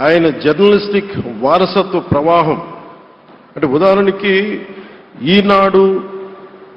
ఆయన జర్నలిస్టిక్ వారసత్వ ప్రవాహం. అంటే ఉదాహరణకి ఈనాడు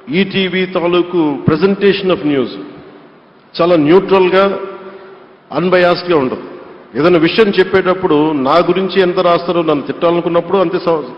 ఈటీవీ తాలూకు ప్రజెంటేషన్ ఆఫ్ న్యూస్ చాలా న్యూట్రల్గా అన్బయాస్డ్గా ఉండదు. ఏదైనా విషయం చెప్పేటప్పుడు నా గురించి ఎంత రాస్తారో నన్ను తిట్టాలనుకున్నప్పుడు అంతే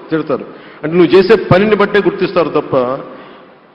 తిడతారు. అంటే నువ్వు చేసే పనిని బట్టే గుర్తిస్తారు తప్ప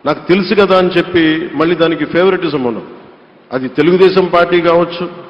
నాకు తెలుసు కదా అని చెప్పి మళ్ళీ దానికి ఫేవరెటిజం ఉండదు. అది తెలుగుదేశం పార్టీ కావచ్చు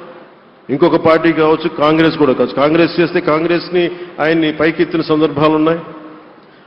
ఇంకొక పార్టీ కావచ్చు కాంగ్రెస్ కూడా కావచ్చు. కాంగ్రెస్ చేస్తే కాంగ్రెస్ని ఆయన్ని పైకెత్తిన సందర్భాలు ఉన్నాయి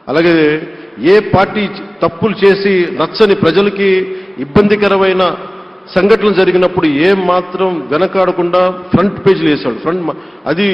అలాగే ఏ పార్టీ తప్పులు చేసి నచ్చని ప్రజలకి ఇబ్బందికరమైన సంఘటనలు జరిగినప్పుడు ఏం మాత్రం వెనకాడకుండా ఫ్రంట్ పేజీలు వేసేవాడు ఫ్రంట్ అది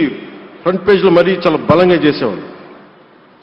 ఫ్రంట్ పేజీలో మరీ చాలా బలంగా చేసేవాడు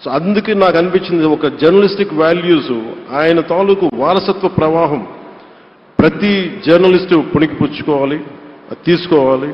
సో అందుకే నాకు అనిపించింది ఒక జర్నలిస్టిక్ వాల్యూస్ ఆయన తాలూకు వారసత్వ ప్రవాహం ప్రతి జర్నలిస్టు పుణికి పుచ్చుకోవాలి అది తీసుకోవాలి.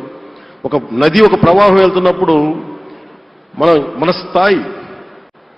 ఒక నది ఒక ప్రవాహం వెళ్తున్నప్పుడు మన మన స్థాయి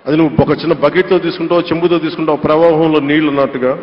అది నువ్వు ఒక చిన్న బకెట్తో తీసుకుంటావు చెంబుతో తీసుకుంటావు ప్రవాహంలో నీళ్ళు ఉన్నట్టుగా.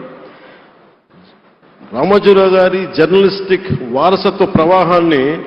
రామోజీరావు గారి జర్నలిస్టిక్ వారసత్వ ప్రవాహాన్ని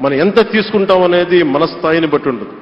మనం ఎంత తీసుకుంటాం అనేది మన స్థాయిని బట్టి ఉంటుంది.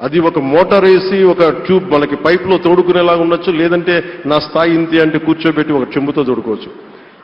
అది ఒక మోటార్ వేసి ఒక ట్యూబ్ మనకి పైప్లో తోడుకునేలాగా ఉండొచ్చు లేదంటే నా స్థాయి ఇంతే అంటే కూర్చోబెట్టి ఒక చెంబుతో తోడుకోవచ్చు.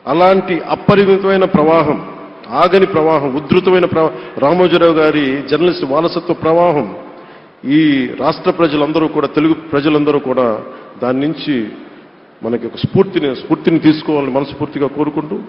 అలాంటి అపరిమితమైన ప్రవాహం ఆగని ప్రవాహం ఉధృతమైన ప్రవా రామోజీరావు గారి జర్నలిస్ట్ వారసత్వ ప్రవాహం. ఈ రాష్ట్ర ప్రజలందరూ కూడా తెలుగు ప్రజలందరూ కూడా దాని నుంచి మనకి ఒక స్ఫూర్తిని స్ఫూర్తిని తీసుకోవాలని మనస్ఫూర్తిగా కోరుకుంటూ